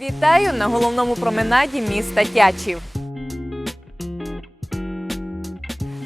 Вітаю на головному променаді міста Тячів.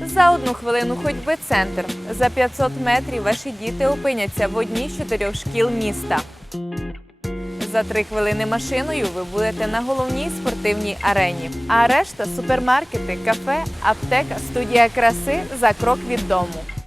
За одну хвилину ходьби центр. За 500 метрів ваші діти опиняться в одній з чотирьох шкіл міста. За три хвилини машиною ви будете на головній спортивній арені. А решта супермаркети, кафе, аптека, студія краси за крок від дому.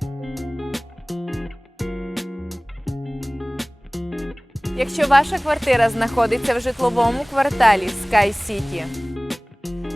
Якщо ваша квартира знаходиться в житловому кварталі Sky City.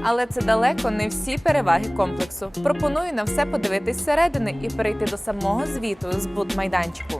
Але це далеко не всі переваги комплексу. Пропоную на все подивитись зсередини і перейти до самого звіту з будмайданчику.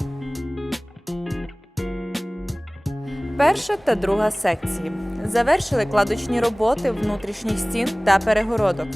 Перша та друга секції. Завершили кладочні роботи внутрішніх стін та перегородок.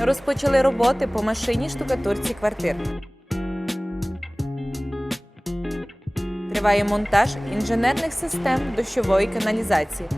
Розпочали роботи по машині штукатурці квартир. Триває монтаж інженерних систем дощової каналізації.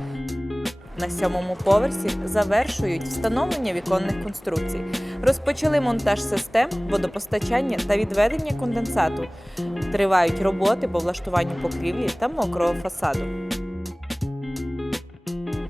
На сьомому поверсі завершують встановлення віконних конструкцій. Розпочали монтаж систем водопостачання та відведення конденсату. Тривають роботи по влаштуванню покрівлі та мокрого фасаду.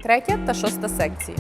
Третя та шоста секції.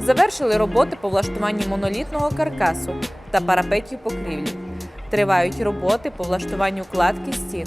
Завершили роботи по влаштуванню монолітного каркасу та парапетів покрівлі. Тривають роботи по влаштуванню кладки стін.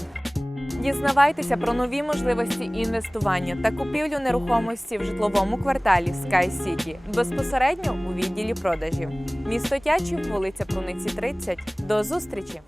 Дізнавайтеся про нові можливості інвестування та купівлю нерухомості в житловому кварталі Sky City безпосередньо у відділі продажів. Місто Тячів, вулиця Пруниці 30. До зустрічі!